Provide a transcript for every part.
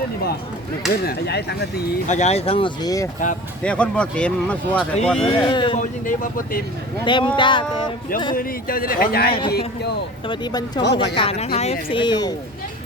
ขึ้นนี่บ่นี่ขึ้นน่ะขยายสังกะสีขยายสังกะสีครับแต่คนบ่เต็มมาสัวแต่นี่ก่อนเลยเจ้าบอกยังไงว่าโปรตีนเต็มจ้าเต็มเดี๋ยวมือนี่เจ้าจะได้ขยายอีกเจ้าสวัสดีบรรชมบรรยากาศนะคะ FC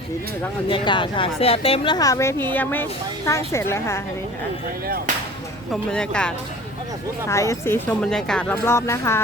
สีนี่สังกะบรสีรยากาศค่ะเสือเต็มแล้วค่ะ เวทียังไม่สร้างเสร็จเลยค่ะนี่ค่ะไปแล้วชมบรรยากาศท้าย FC ชมบรรยากาศรอบๆนะคะ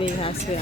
นี่ค่ะเสือ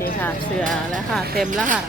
นี่ค่ะ เสือแล้วค่ะ เต็มแล้วค่ะ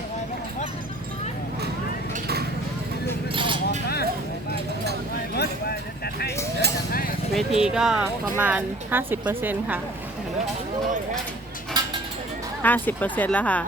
เวทีก็ประมาณ 50%ค่ะ 50%แล้วค่ะ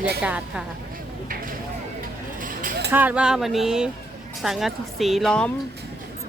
รรยากาศค่ะ คาดว่าวันนี้สังกะสีล้อม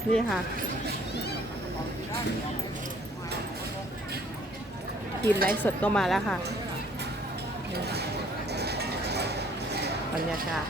นี่ค่ะทีมไลฟ์สดก็มาแล้วค่ะนี่ค่ะ บรรยากาศ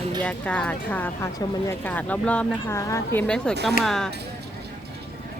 บรรยากาศค่ะพาชมบรรยากาศรอบๆนะคะ ทีมไลฟ์สดก็มา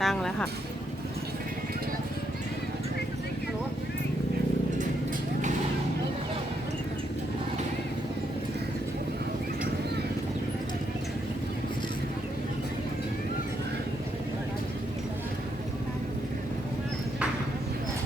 ตั้งแล้วค่ะ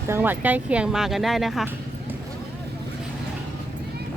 จังหวัดใกล้เคียงมากันได้นะคะ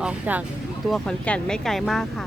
ออกจากตัวขอนแก่นไม่ไกลมากค่ะ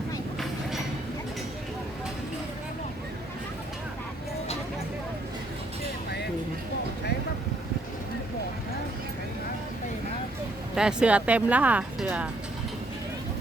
แต่เสือเต็มแล้วค่ะเสือ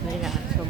นี่ค่ะชม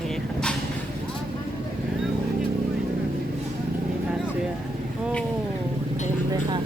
นี่ค่ะนี่ค่ะเสื้อโอ้ เต็มเลยค่ะ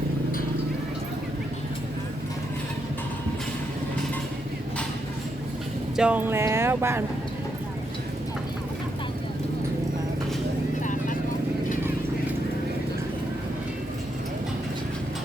จองแล้วบ้าน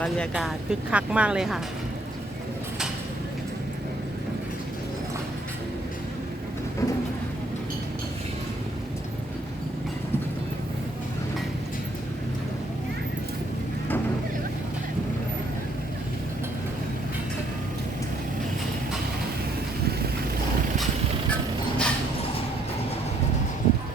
บรรยากาศคึกคักมากเลยค่ะ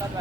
บร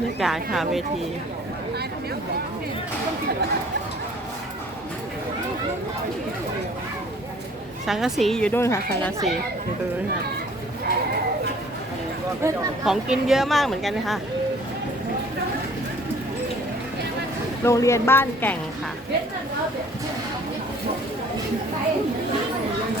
รยากาศค่ะเวทีสังกะสีอยู่ด้วยค่ะสังกะสีอยู่ตรงนู้ค่ะ ของกินเยอะมากเหมือนกันนะคะโรงเรียนบ้านแก่งค่ะ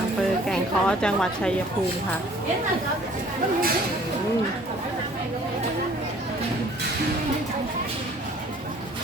อำเภอแก่งคอจังหวัดชัยภูมิค่ะ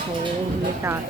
โอ้บรรยากาศ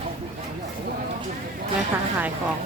แม่ค้าขายของ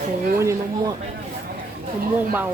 โอ้นี่มะม่วงมะม่วงเบา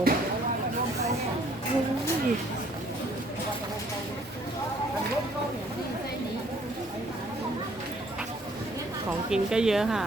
ของกินก็เยอะค่ะ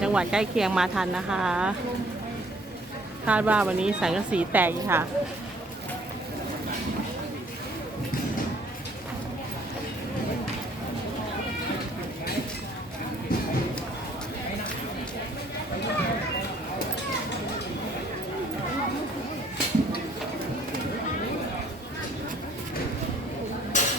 จังหวัดใกล้เคียงมาทันนะคะ คาดว่าวันนี้สังกะสีแตกอีกค่ะ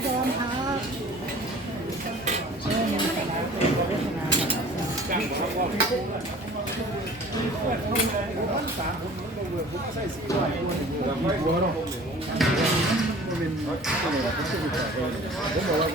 ไม่โดนครับ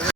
เ